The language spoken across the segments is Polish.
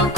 ale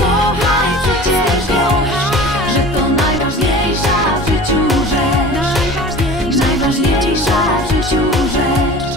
Przecież wiesz, że to najważniejsza w życiu rzecz. Najważniejsza w życiu rzecz.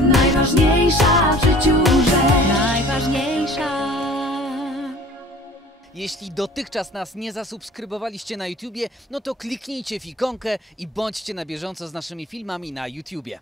Najważniejsza w życiu rzecz. Najważniejsza. Jeśli dotychczas nas nie zasubskrybowaliście na YouTubie, no to kliknijcie w ikonkę i bądźcie na bieżąco z naszymi filmami na YouTubie.